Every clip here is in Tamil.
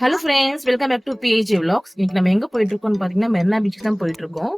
Hello friends welcome back to BHC vlogs இன்னைக்கு நம்ம எங்க போயிட்டு இருக்கோம்னு பாத்தீங்கன்னா மெரினா பீச் தான் போயிட்டு இருக்கோம்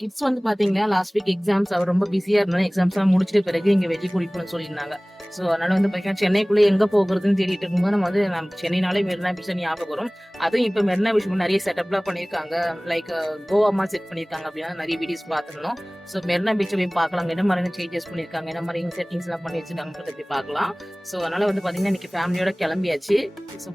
கிட்ஸ் வந்து பாத்தீங்கன்னா லாஸ்ட் வீக் எக்ஸாம்ஸ் அவர் ரொம்ப பிஸியா இருந்தாலும் எக்ஸாம்ஸ் எல்லாம் முடிச்சிட்டு பிறகு இங்க வெளியே கூட்டிட்டு போகணும்னு சொல்லியிருந்தாங்க. ஸோ அதனால வந்து பார்த்தீங்கன்னா சென்னைக்குள்ள எங்கே போகிறதுன்னு தேடிட்டு இருக்கும்போது நம்ம வந்து நம்ம சென்னைனாலே மெரினா பீச் ஞாபகம் வரும். அதுவும் இப்போ மெரினா பீச் நிறைய செட்டப்லாம் பண்ணியிருக்காங்க. லைக் கோவாமா செட் பண்ணியிருக்காங்க அப்படின்னா நிறைய வீடியோஸ் பார்த்துருந்தோம். ஸோ மெரினா பீச்சை போய் பார்க்கலாம். என்ன மாதிரி சேஞ்சஸ் பண்ணியிருக்காங்க? என்ன மாதிரி செட்டிங்ஸ்லாம் பண்ணி வச்சிருக்காங்கன்றத போய் பார்க்கலாம். ஸோ அதனால வந்து பார்த்தீங்கன்னா இன்னைக்கு ஃபேமிலியோட கிளம்பியாச்சு. ஸோ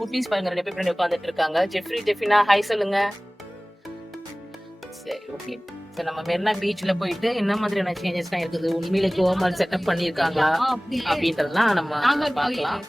குட்டீஸ் பாருங்க ரெண்டு பேர் உட்காந்துட்டு இருக்காங்க. ஜெஃப்ரி ஜெஃபினா ஹாய் சொல்லுங்க. சரி ஓகே ஸோ நம்ம மெரினா பீச்ல போயிட்டு என்ன மாதிரியான சேஞ்சஸ்லாம் இருக்குது? உண்மையில மாதிரி செட்டப் பண்ணியிருக்காங்களா? அப்படின்றதெல்லாம் நம்ம பார்க்கலாம்.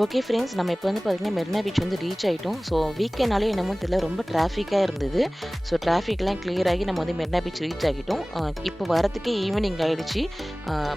ஓகே ஃப்ரெண்ட்ஸ் நம்ம இப்போ வந்து பார்த்தீங்கன்னா மெரினா பீச் வந்து ரீச் ஆகிட்டோம் ஸோ வீக்கெண்டாலே என்னமோ தெரியல ரொம்ப டிராஃபிக்காக இருந்தது. ஸோ டிராஃபிக்லாம் கிளியர் ஆகி நம்ம வந்து மெரினா பீச் ரீச் ஆகிட்டோம். இப்போ வரத்துக்கே ஈவினிங் ஆகிடுச்சு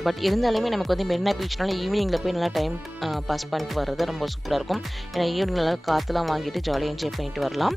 பட் இருந்தாலுமே நமக்கு வந்து மெரினா பீச்னால ஈவினிங்கில் போய் நல்லா டைம் பாஸ் பண்ணிட்டு வர்றது ரொம்ப சூப்பராக இருக்கும். ஏன்னா ஈவினிங் நல்லா காற்றுலாம் வாங்கிட்டு ஜாலியாக என்ஜாய் பண்ணிட்டு வரலாம்.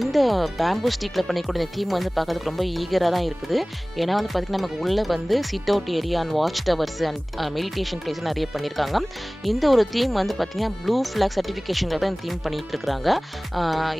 இந்த பேம்பூ ஸ்டிக்கில் பண்ணிக்கூட இந்த தீம் வந்து பார்க்கறதுக்கு ரொம்ப ஈகராக தான் இருக்குது. ஏன்னா வந்து பார்த்திங்கன்னா நமக்கு உள்ளே வந்து sit out area and watch towers and meditation place நிறைய பண்ணியிருக்காங்க இந்த ஒரு தீம் வந்து பார்த்தீங்கன்னா ப்ளூ ஃபிளாக் சர்டிஃபிகேஷனில் தான் தீம் பண்ணிகிட்டு இருக்கிறாங்க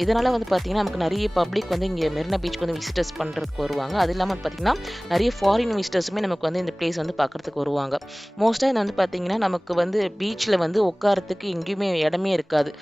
இதனால் வந்து பார்த்தீங்கன்னா நமக்கு நிறைய பப்ளிக் வந்து இங்கே மெரினா பீச்சுக்கு வந்து விசிட்டர்ஸ் பண்ணுறதுக்கு வருவாங்க. அது இல்லாமல் பார்த்தீங்கன்னா நிறைய ஃபாரின் விசிட்டர்ஸுமே நமக்கு வந்து இந்த பிளேஸ் வந்து பார்க்கறதுக்கு வருவாங்க. மோஸ்ட்டாக இது வந்து பார்த்தீங்கன்னா நமக்கு வந்து பீச்சில் வந்து உட்காரத்துக்கு எங்கேயுமே இடமே இருக்காது.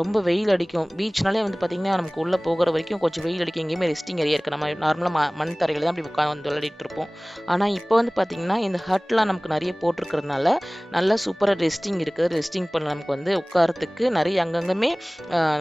ரொம்ப வெயில் அடிக்கும். பீச்னாலே வந்து பார்த்தீங்கன்னா நமக்கு உள்ளே போகிற வரைக்கும் கொஞ்சம் வெயில் அடிக்கும் எங்கேயுமே ரெஸ்டிங் ஏரியா இருக்குது நம்ம நார்மலாக மண் தரையில் தான் அப்படி உட்காந்து வந்து விளையாடிட்டு இருப்போம். ஆனால் இப்போ வந்து பார்த்தீங்கன்னா இந்த ஹட்லாம் நமக்கு நிறைய போட்டிருக்கிறதுனால நல்லா சூப்பராக ரெஸ்டிங் இருக்குது. ரெஸ்டிங் பண்ணி நமக்கு வந்து உட்காரத்துக்கு நிறைய அங்கங்கமே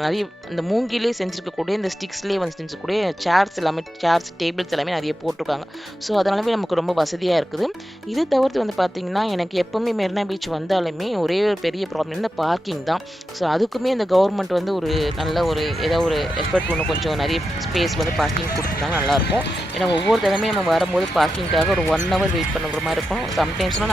நிறைய இந்த மூங்கிலே செஞ்சுருக்கக்கூடிய இந்த ஸ்டிக்ஸ்லேயே வந்து செஞ்சுருக்கக்கூடிய சேர்ஸ் எல்லாமே சேர்ஸ் டேபிள்ஸ் எல்லாமே நிறைய போட்டிருக்காங்க. ஸோ அதனாலவே நமக்கு ரொம்ப வசதியாக இருக்குது. இது தவிர்த்து வந்து பார்த்திங்கன்னா எனக்கு எப்போவுமே மெரினா பீச் வந்தாலுமே ஒரே ஒரு பெரிய ப்ராப்ளம் இந்த பார்க்கிங் தான். ஸோ அதுக்குமே இந்த கவர்மெண்ட் வந்து ஒரு நல்ல ஒரு ஏதோ ஒரு எஃபர்ட் ஒன்று கொஞ்சம் நிறைய ஸ்பேஸ் வந்து பார்க்கிங் கொடுத்துருந்தாங்க நல்லாயிருக்கும். ஏன்னா ஒவ்வொரு தடவையும் நம்ம வரும்போது பார்க்கிங்காக ஒரு ஒன் ஹவர் வெயிட் பண்ணுற மாதிரி இருக்கும். சம்டைம்ஸ்லாம்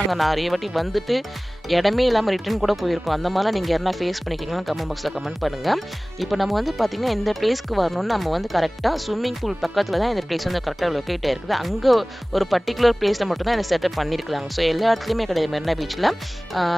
நாங்கள் நிறைய வாட்டி வந்துட்டு இடமே இல்லாமல் ரிட்டர்ன் கூட போயிருக்கோம். அந்த மாதிரிலாம் நீங்கள் யாருனா ஃபேஸ் பண்ணிக்கிங்கன்னா கமெண்ட் பாக்ஸில் கமெண்ட் பண்ணுங்கள் இப்போ நம்ம வந்து பார்த்திங்கன்னா இந்த பிளேஸ்க்கு வரணும்னு நம்ம வந்து கரெக்டாக ஸ்விம்மிங் பூல் பக்கத்தில் தான் இந்த பிளேஸ் வந்து கரெக்டாக லொக்கேட் ஆயிருக்குது. அங்கே ஒரு பர்டிகுலர் பிளேஸில் மட்டும்தான் இந்த செட்டப் பண்ணியிருக்காங்க ஸோ எல்லா இடத்துலையுமே கிடையாது மெரினா பீச்சில்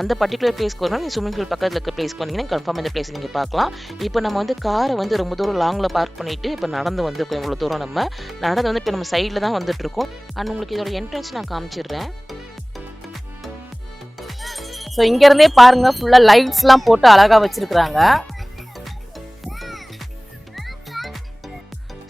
அந்த பர்டிகுலர் பிளேஸ்க்கு வரணும் நீங்கள் ஸ்விம்மிங் பூல் பக்கத்தில் இருக்க பிளேஸ்க்கு வந்தீங்கன்னா கன்ஃபார்ம் இந்த பிளேஸ் நீங்கள் பார்க்கலாம். இப்போ நம்ம வந்து காரை வந்து ரொம்ப தூரம் லாங்கில் பார்க் பண்ணிவிட்டு இப்போ நடந்து வந்திருக்கோம் இவ்வளோ தூரம் நம்ம. நடந்து வந்து இப்போ நம்ம சைடில் தான் வந்துட்டு இருக்கோம். அண்ட் உங்களுக்கு இதோட என்ட்ரன்ஸ் நான் காமிச்சிடுறேன். ஸோ இங்கேருந்தே பாருங்கள் பாருங்க ஃபுல்லா போட்டு அழகா வச்சிருக்காங்க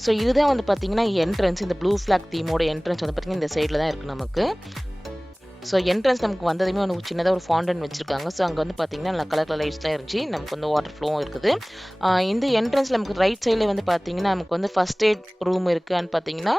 ஸோ இதுதான் வந்து பார்த்தீங்கன்னா என்ட்ரன்ஸ் இந்த ப்ளூ ஃப்ளாக் தீமோட என்ட்ரன்ஸ் வந்து பார்த்தீங்கன்னா இந்த சைடில் தான் இருக்குது நமக்கு. ஸோ என்ட்ரன்ஸ் நமக்கு வந்ததுமே ஒரு சின்னதாக ஒரு ஃபாண்டன் வச்சுருக்காங்க. ஸோ அங்கே வந்து பார்த்தீங்கன்னா நல்லா கலர் கலர் லைட்ஸ்லாம் இருந்துச்சு. நமக்கு வந்து வாட்டர் ஃப்ளோவும் இருக்குது. இந்த என்ட்ரன்ஸில் நமக்கு ரைட் சைடில் வந்து பார்த்தீங்கன்னா நமக்கு வந்து ஃபஸ்ட் எய்ட் ரூம் இருக்குது அண்ட் பார்த்தீங்கன்னா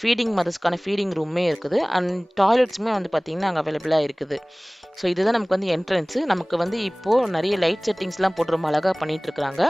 ஃபீடிங் மதர்ஸ்க்கான ஃபீடிங் ரூமே இருக்குது. அண்ட் டாய்லெட்ஸுமே வந்து பார்த்தீங்கன்னா அங்கே அவைலபிளாக இருக்குது. ஸோ இதுதான் நமக்கு வந்து என்ட்ரன்ஸு நமக்கு வந்து இப்போது நிறைய லைட் செட்டிங்ஸ்லாம் போட்டு ரொம்ப அழகாக பண்ணிகிட்ருக்குறாங்க இருக்காங்க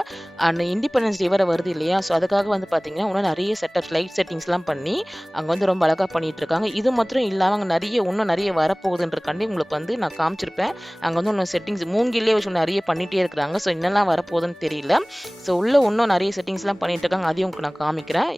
அண்ட் இண்டிபெண்டன்ஸ் டே வர வருது இல்லையா? ஸோ அதுக்காக வந்து பார்த்திங்கன்னா இன்னும் நிறைய செட்டப் லைட் செட்டிங்ஸ்லாம் பண்ணி அங்கே வந்து ரொம்ப அழகாக பண்ணிகிட்ருக்காங்க இது மாத்திரம் இல்லாமல் அங்கே நிறைய இன்னும் நிறைய வரப்போகுதுன்றக்காண்டி உங்களுக்கு வந்து நான் காமிச்சிருப்பேன். அங்கே வந்து இன்னும் செட்டிங்ஸ் மூங்கிலே வச்சு நிறைய பண்ணிகிட்டே இருக்கிறாங்க. ஸோ என்னெல்லாம் வரப்போகுதுன்னு தெரியல. ஸோ உள்ளே இன்னும் நிறைய செட்டிங்ஸ்லாம் பண்ணிகிட்டு இருக்காங்க அதையும் உங்களுக்கு நான் காமிக்கிறேன்.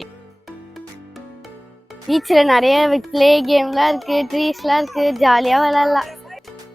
பீச்சில் நிறைய பிளே கேம்லாம் இருக்குது ட்ரீஸ்லாம் இருக்குது ஜாலியாக விளாட்லாம்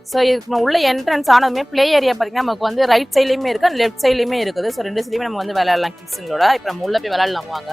ஸோ இதுக்கு உள்ள என்ட்ரன்ஸ் ஆனதுமே ப்ளே ஏரியா பார்த்தீங்கன்னா நமக்கு வந்து ரைட் சைட்லையுமே இருக்கு லெஃப்ட் சைட்லையுமே இருக்குது. ஸோ ரெண்டு சைட்லையுமே நம்ம வந்து விளையாடலாம் கிட்ஸுங்களோட இப்போ நம்ம உள்ள போய் விளையாடலாம் வாங்க.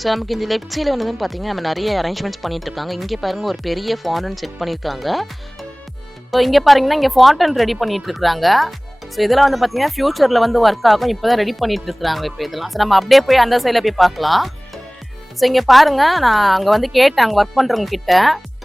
ஸோ நமக்கு இந்த லெஃப்ட் சைடில் வந்து பார்த்தீங்கன்னா நம்ம நிறைய அரேஞ்ச்மெண்ட்ஸ் பண்ணிட்டு இருக்காங்க. இங்கே பாருங்க ஒரு பெரிய ஃபாண்டன் செட் பண்ணியிருக்காங்க ஸோ இங்க பாத்தீங்கன்னா இங்க ஃபாண்டன் ரெடி பண்ணிட்டு இருக்காங்க. ஸோ இதெல்லாம் வந்து பாத்தீங்கன்னா ஃபியூச்சர்ல வந்து ஒர்க் ஆகும். இப்போதான் ரெடி பண்ணிட்டு இருக்காங்க இப்போ இதெல்லாம். ஸோ நம்ம அப்படியே போய் அந்த சைடில் போய் பார்க்கலாம். ஸோ இங்கே பாருங்க நான் அங்கே வந்து கேட்டேன் அங்கே ஒர்க் பண்ணுறவங்க கிட்ட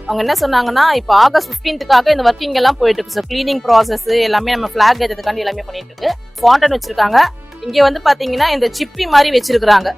அவங்க என்ன சொன்னாங்கன்னா இப்போ ஆகஸ்ட் ஃபிஃப்டீன்த்துக்காக இந்த ஒர்க்கிங் எல்லாம் போயிட்டு இருக்கு. ஸோ க்ளீனிங் ப்ராசஸ் எல்லாமே நம்ம ஃபிளாக் ஏற்றதுக்காண்டி எல்லாமே பண்ணிட்டு இருக்கு. ஃபாண்டன் வச்சிருக்காங்க. இங்கே வந்து பார்த்தீங்கன்னா இந்த சிப்பி மாதிரி வச்சிருக்கிறாங்க.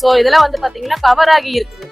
ஸோ இதெல்லாம் வந்து பார்த்தீங்கன்னா கவர் ஆகி இருக்குது.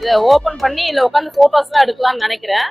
இதை ஓப்பன் பண்ணி இதில் உட்காந்து ஃபோட்டோஸ்லாம் எடுக்கலாம்னு நினைக்கிறேன்.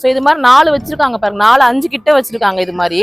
ஸோ இது மாதிரி நாலு வச்சிருக்காங்க பாருங்க. நாலு அஞ்சு கிட்ட வச்சிருக்காங்க இது மாதிரி.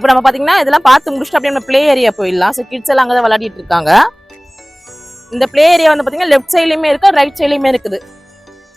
இப்போ நம்ம பார்த்தீங்கன்னா இதெல்லாம் பார்த்து முடிச்சுட்டு அப்படியே நம்ம ப்ளே ஏரியா போயிடலாம். ஸோ கிட்ஸ் எல்லாம் அங்கே தான் விளையாடிட்டு இருக்காங்க. இந்த ப்ளே ஏரியா வந்து பார்த்தீங்கன்னா லெஃப்ட் சைட்லயுமே இருக்குது ரைட் சைட்லயுமே இருக்குது.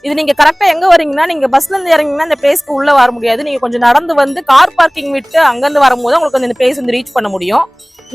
இது நீங்கள் கரெக்டாக எங்கே வரீங்கன்னா நீங்கள் பஸ்லேருந்து இறங்கிங்கன்னா இந்த பிளேஸ்க்கு உள்ளே வர முடியாது. நீங்கள் கொஞ்சம் நடந்து வந்து கார் பார்க்கிங் விட்டு அங்கேருந்து வரும்போது உங்களுக்கு வந்து இந்த பிளேஸ் வந்து ரீச் பண்ண முடியும்.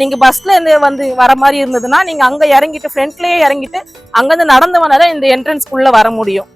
நீங்கள் பஸ்ல இருந்து வந்து வர மாதிரி இருந்ததுன்னா நீங்கள் அங்கே இறங்கிட்டு ஃப்ரண்ட்லேயே இறங்கிட்டு அங்கேருந்து நடந்து வந்தால் இந்த என்ட்ரன்ஸ்க்குள்ளே வர முடியும்.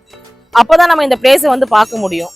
அப்போ தான் நம்ம இந்த பிளேஸை வந்து பார்க்க முடியும்.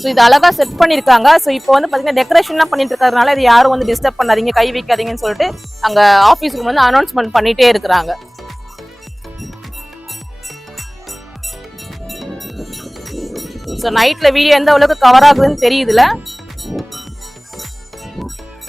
ஸோ இது அழகா செட் பண்ணிருக்காங்க. ஸோ இப்போ வந்து பாத்தீங்கன்னா டெக்கரேஷன்லாம் பண்ணிட்டு இருக்கிறதுனால இது யாரும் வந்து டிஸ்டர்ப் பண்ணாதீங்க கை வைக்காதீங்கன்னு சொல்லிட்டு அங்க ஆஃபீஸ் ரூம் வந்து அனௌன்ஸ்மெண்ட் பண்ணிட்டே இருக்கிறாங்க. ஸோ நைட்ல வீடியோ எந்த அளவுக்கு கவர் ஆகுதுன்னு தெரியுதுல.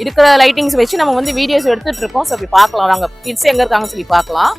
இருக்கிற லைட்டிங்ஸ் வச்சு நம்ம வந்து வீடியோஸ் எடுத்துட்டு இருக்கோம். ஸோ அப்படி பார்க்கலாம். நாங்க கிட்ஸ் எங்க இருக்காங்கன்னு சொல்லி பார்க்கலாம்.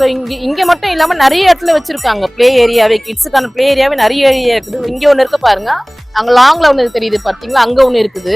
ஸோ இங்கே இங்கே மட்டும் இல்லாமல் நிறைய இடத்துல வச்சுருக்காங்க. ப்ளே ஏரியாவே கிட்ஸுக்கான ப்ளே ஏரியாவே நிறைய ஏரியா இருக்குது. இங்கே ஒன்று இருக்க பாருங்க. அங்கே லாங்கில் ஒன்று தெரியுது பார்த்தீங்களா அங்கே ஒன்று இருக்குது.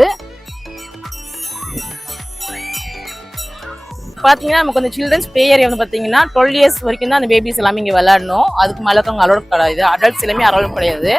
பார்த்தீங்கன்னா நமக்கு அந்த சில்ட்ரன்ஸ் ப்ளே ஏரியா வந்து பார்த்தீங்கன்னா டுவெல் இயர்ஸ் வரைக்கும் தான் அந்த பேபிஸ் எல்லாமே இங்கே விளையாடணும். அதுக்கு மேல அவங்க அலோட் கிடையாது. அடல்ட்ஸ் எல்லாமே அலோட் கிடையாது.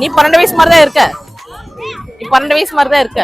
நீ பன்னெண்டு வயசு மாதிரி தான் இருக்க. நீ பன்னெண்டு வயசு மாதிரி தான் இருக்க.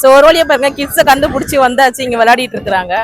ஸோ ஒரு வழியா பாருங்க கிட்ஸை கண்டுபிடிச்சி வந்தாச்சு இங்கே விளையாடிட்டு இருக்கிறாங்க.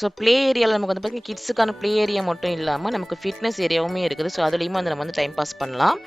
ஸோ ப்ளே ஏரியாவில் நமக்கு வந்து பார்த்தீங்கன்னா கிட்ஸுக்கான ப்ளே ஏரியா மட்டும் இல்லாமல் நமக்கு ஃபிட்னஸ் ஏரியாவுமே இருக்குது. ஸோ அதுலேயுமே வந்து நம்ம வந்து டைம் பாஸ் பண்ணலாம்.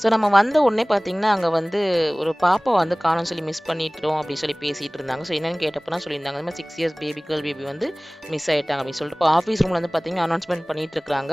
ஸோ நம்ம வந்த உடனே பார்த்தீங்கன்னா அங்கே வந்து ஒரு பாப்பா வந்து காணும் சொல்லி மிஸ் பண்ணிட்டோம் அப்படின்னு சொல்லி பேசிகிட்டு இருந்தாங்க. ஸோ என்னென்னு கேட்டப்போ சொல்லியிருந்தாங்க. இந்த மாதிரி six years baby girl baby வந்து மிஸ் ஆகிட்டாங்க அப்படின்னு சொல்லிட்டு. இப்போ ஆஃபீஸ் ரூமில் வந்து பார்த்தீங்கன்னா அனௌன்ஸ்மெண்ட் பண்ணிட்டு இருக்காங்க.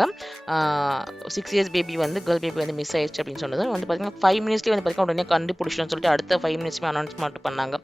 சிக்ஸ் இயர்ஸ் பேபி வந்து கேர்ள் பேபி வந்து மிஸ் ஆயிடுச்சு அப்படின்னு சொன்னது வந்து பார்த்தீங்கன்னா ஃபைவ் மினிட்ஸ்லேயே வந்து பார்த்தீங்கன்னா உடனே கண்டுபிடிச்சிட்டோம்னு சொல்லிட்டு அடுத்த ஃபைவ் மினிட்ஸ்மே அனௌன்ஸ்மெண்ட் பண்ணாங்க.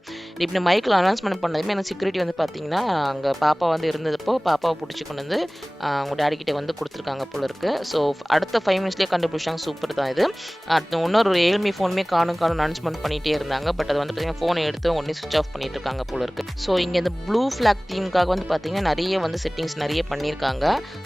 இப்படி மைக்கில் அனௌன்ஸ்மெண்ட் பண்ணதுமே எனக்கு செக்யூரிட்டி வந்து பார்த்தீங்கன்னா அங்கே பாப்பா வந்து இருந்ததப்போ பாப்பாவை பிடிச்சி கொண்டு வந்து அவங்க டேடி கிட்டே வந்து கொடுத்துருக்காங்க போல இருக்கு. ஸோ அடுத்த ஃபைவ் மினிட்ஸ்லேயே கண்டுபிடிச்சாங்க. சூப்பர் தான் இது. அடுத்து இன்னொரு ரியல்மி ஃபோனுமே காணும் காணும் அனௌன்ஸ்மெண்ட் பண்ணிகிட்டே இருந்தாங்க. பட் அது வந்து பார்த்தீங்கன்னா ஃபோனை எடுத்து உடனே சுவிச் ஆஃப் பண்ணிட்டு இருக்காங்க போல இருக்கு. ஸோ இங்கே இந்த ப்ளூ ஃப்ளாக் தீமுக்காக வந்து பார்த்தீங்கன்னா நிறைய வந்து செட்டிங்ஸ் நிறைய பண்ணியிருக்காங்க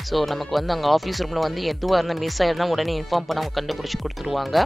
ஸோ நமக்கு வந்து அங்கே ஆஃபீஸ் ரூமில் வந்து எதுவாக இருந்தால் மிஸ் ஆயிருந்தால் உடனே இன்ஃபார்ம் பண்ண அவங்க கண்டுபிடிச்சி கொடுத்துருவாங்க.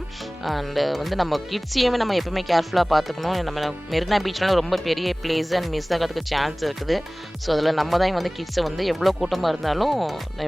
அண்ட் வந்து நம்ம கிட்ஸையுமே நம்ம எப்பவுமே கேர்ஃபுல்லாக பார்த்துக்கணும். நம்ம மெரினா பீச்னால ரொம்ப பெரிய பிளேஸ் அண்ட் மிஸ் ஆகிறதுக்கு சான்ஸ் இருக்குது. ஸோ அதில் நம்ம தான் வந்து கிட்ஸை வந்து எவ்வளோ கூட்டமாக இருந்தாலும்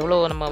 எவ்வளோ நம்ம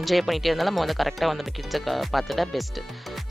என்ஜாய் பண்ணிகிட்டே இருந்தாலும் நம்ம வந்து கரெக்டாக வந்து கிட்ஸை பார்த்துட்டா பெஸ்ட்டு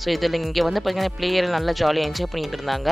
ஸோ இதில் இங்கே வந்து பார்த்திங்கன்னா பிளேயர் நல்லா ஜாலியாக என்ஜாய் பண்ணிகிட்டு இருந்தாங்க.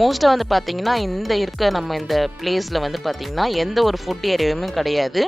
மோஸ்ட்டாக வந்து பார்த்தீங்கன்னா இந்த இருக்க நம்ம இந்த பிளேஸில் வந்து பார்த்தீங்கன்னா எந்த ஒரு ஃபுட் ஏரியாவுமே கிடையாது.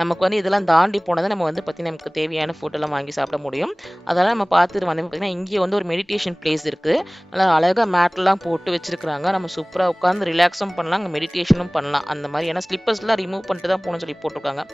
நமக்கு வந்து இதெல்லாம் தாண்டி போனதை நம்ம வந்து பார்த்தீங்கன்னா நமக்கு தேவையான ஃபுட்டெல்லாம் வாங்கி சாப்பிட முடியும். அதெல்லாம் நம்ம பார்த்துட்டு வந்து பார்த்தீங்கன்னா இங்கே வந்து ஒரு மெடிடேஷன் பிளேஸ் இருக்குது நல்லா அழகாக மேட்லாம் போட்டு வச்சுருக்குறாங்க. நம்ம சூப்பராக உட்காந்து ரிலாக்ஸும் பண்ணலாம் அங்கே மெடிடேஷனும் பண்ணலாம். அந்த மாதிரி ஏன்னா ஸ்லிப்பர்ஸ்லாம் ரிமூவ் பண்ணிட்டு தான் போகணும்னு சொல்லி போட்டிருக்காங்க.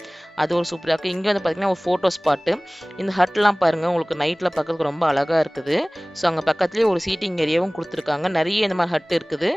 அது ஒரு சூப்பராக இருக்குது இங்கே வந்து பார்த்தீங்கன்னா ஒரு ஃபோட்டோ ஸ்பாட்டு இந்த ஹட்லாம் பாருங்கள் உங்களுக்கு நைட்டில் பார்க்கறதுக்கு ரொம்ப அழகாக இருக்குது. ஸோ அங்கே பக்கத்துலேயே ஒரு சீட்டிங் ஏரியாவும் கொடுத்துருக்காங்க. நிறைய இந்த மாதிரி ஹட் இருக்குது.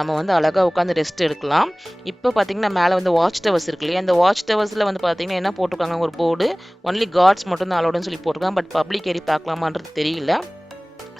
நம்ம வந்து அழகாக உட்காந்து ரெஸ்ட் எடுக்கலாம். இப்போ பார்த்தீங்கன்னா மேலே வந்து வாட்ச் டவர்ஸ் இருக்கு இல்லையா? அந்த வாட்ச் டவர்ஸில் வந்து பார்த்தீங்கன்னா என்ன போட்டிருக்காங்க? ஒரு போர்டு ஒன்லி காட்ஸ் மட்டும் தான் அலோடுன்னு சொல்லி போட்டிருக்காங்க. பட் பப்ளிக் ஏரி பார்க்கலாமான்றது தெரியல.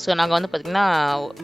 ஸோ நாங்கள் வந்து பார்த்திங்கன்னா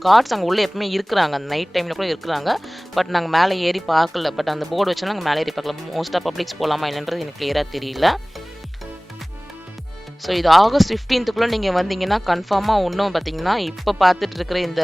காட்ஸ் அங்கே உள்ளே எப்பவுமே இருக்கிறாங்க. அந்த நைட் டைமில் கூட இருக்கிறாங்க. பட் நாங்கள் மேலே ஏறி பார்க்கல. பட் அந்த போர்டு வச்சாலும் நாங்கள் மேலே ஏறி பார்க்கல. மோஸ்ட்டாக பப்ளிக்ஸ் போகலாமா இல்லைன்றது எனக்கு கிளியராக தெரியல. ஸோ இது ஆகஸ்ட் ஃபிஃப்டீன்த்துக்குள்ளே நீங்கள் வந்தீங்கன்னா கன்ஃபார்மாக இன்னும் பார்த்தீங்கன்னா இப்போ பார்த்துட்டு இருக்கிற இந்த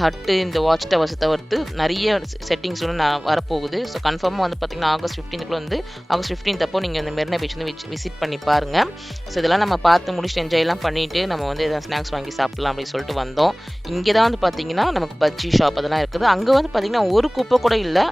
ஹட்டு இந்த வாட்ச் டவர்ஸை தவிர்த்து நிறைய செட்டிங்ஸ் ஒன்று நான் வரப்போகுது. ஸோ கன்ஃபார்மாக வந்து பார்த்தீங்கன்னா ஆகஸ்ட் ஃபிஃப்டீன்த்துக்குள்ளே வந்து ஆகஸ்ட் ஃபிஃப்டீன்த் அப்போ நீங்கள் இந்த மெரினா பீச் வந்து விசிட் பண்ணி பாருங்கள் ஸோ இதெல்லாம் நம்ம பார்த்து முடிச்சுட்டு என்ஜாய்லாம் பண்ணிவிட்டு நம்ம வந்து எதாவது ஸ்நாக்ஸ் வாங்கி சாப்பிட்லாம் அப்படின்னு சொல்லிட்டு வந்தோம். இங்கே தான் வந்து பார்த்தீங்கன்னா நமக்கு பஜ்ஜி ஷாப் அதெல்லாம் இருக்குது. அங்கே வந்து பார்த்தீங்கன்னா ஒரு குப்பை கூட இல்லை.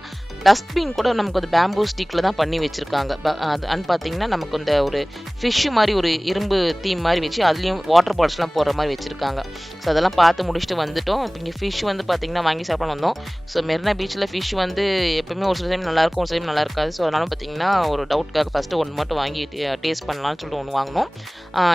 டஸ்ட்பின் கூட நமக்கு வந்து பேம்பூ ஸ்டிக்கில் தான் பண்ணி வச்சுருக்காங்க. அது அண்ட் பார்த்தீங்கன்னா நமக்கு இந்த ஒரு ஃபிஷ் மாதிரி ஒரு இரும்பு தீம் மாதிரி வச்சு அதுலேயும் வாட்டர் பாட்ஸ்லாம் போடுற மாதிரி வச்சுருக்காங்க. ஸோ அதெல்லாம் பார்த்து முடிச்சுட்டு வந்துட்டோம். இப்போ இங்கே ஃபிஷ் வந்து பார்த்தீங்கன்னா வாங்கி சாப்பிட வந்தோம். ஸோ மெரினா பீச்சில் ஃபிஷ் வந்து எப்பவுமே ஒரு சில டைம் நல்லாயிருக்கும் ஒரு சில டைம் நல்லா இருக்காது. ஸோ அதனால பார்த்தீங்கன்னா ஒரு டவுட்காக ஃபஸ்ட்டு ஒன்று மட்டும் வாங்கி டேஸ்ட் பண்ணலாம்னு சொல்லிட்டு ஒன்று வாங்கினோம்.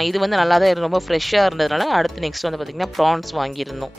இது வந்து நல்லா தான் ரொம்ப ஃப்ரெஷ்ஷாக இருந்ததுனால அடுத்து நெக்ஸ்ட் வந்து பார்த்திங்கன்னா ப்ரான்ஸ் வாங்கியிருந்தோம்.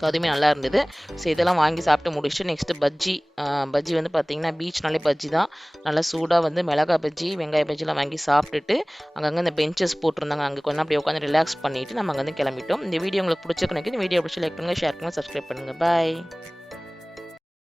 ஸோ அதுவுமே நல்லா இருந்தது. ஸோ இதெல்லாம் வாங்கி சாப்பிட்டு முடிச்சுட்டு நெக்ஸ்ட்டு பஜ்ஜி பஜ்ஜி வந்து பார்த்தீங்கன்னா பீச்னாலே பஜ்ஜி தான். நல்லா சூடாக வந்து மிளகா பஜ்ஜி வெங்காய பஜ்ஜிலாம் வாங்கி சாப்பிட்டுட்டு அங்கங்கே இந்த பெஞ்சஸ் போட்டிருந்தாங்க. அங்கே கொஞ்சம் அப்படியே உட்காந்து ரிலாக்ஸ் பண்ணிவிட்டு நம்ம அங்கே வந்து கிளம்பிட்டோம். இந்த வீடியோ உங்களுக்கு பிடிச்சிருக்கணும் இந்த வீடியோ பிடிச்சி லைக் பண்ணுங்கள் ஷேர் பண்ணுங்கள் சப்ஸ்கிரைப் பண்ணுங்கள் பாய்